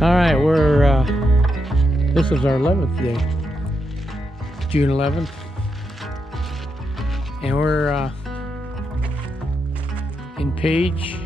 All right, we're, uh, this is our 11th day, June 11th. And we're uh, in Page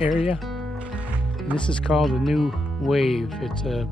area. And this is called the New Wave. It's a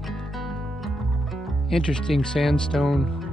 interesting sandstone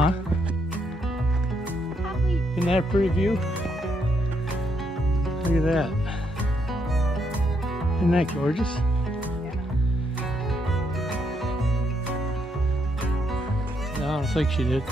Huh? Isn't that a pretty view? Look at that. Isn't that gorgeous? Yeah. No, I don't think she did.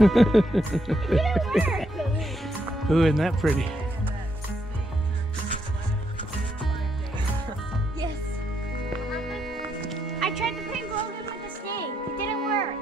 Ooh, isn't that pretty? yes. I tried to prank Logan with a snake. It didn't work.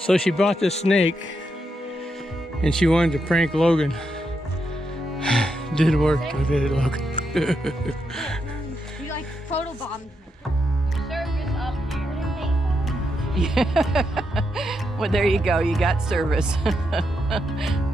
So she bought this snake and she wanted to prank Logan. Didn't work, did it, Logan? you like photobombed Service up here. Yeah. well, there you go. You got service.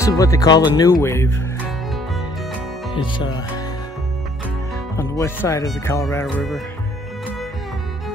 This is what they call the new wave. It's uh, on the west side of the Colorado River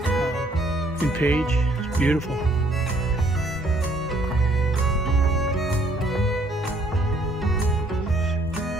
uh, in Page. It's beautiful.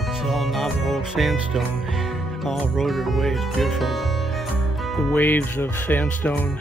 It's all Navajo sandstone, all eroded away. It's beautiful. The waves of sandstone.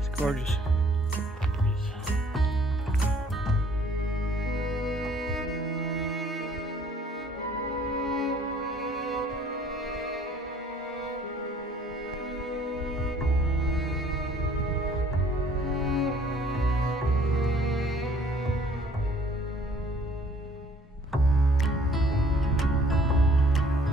It's gorgeous.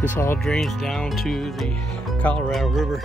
This all drains down to the Colorado River.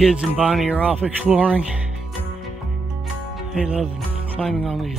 kids and Bonnie are off exploring. They love climbing on these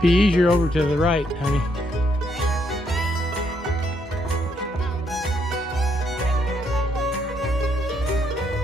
Be easier over to the right, honey.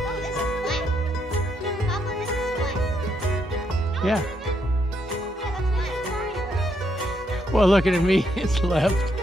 Oh, this is flat. Papa, this is flat. Yeah. Yeah, that's flat. Well, looking at me, it's left.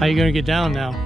How you gonna get down now?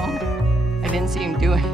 I didn't see him do it.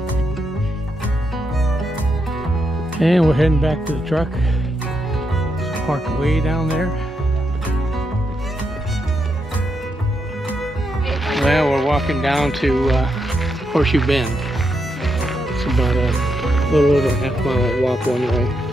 And we're heading back to the truck. It's parked way down there. Well, we're walking down to uh, Horseshoe Bend. It's about a little over a half mile walk one way.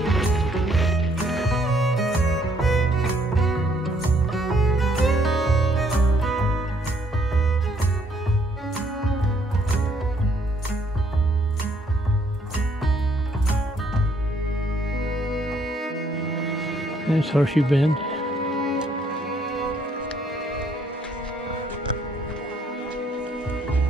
There's Horseshoe Bend.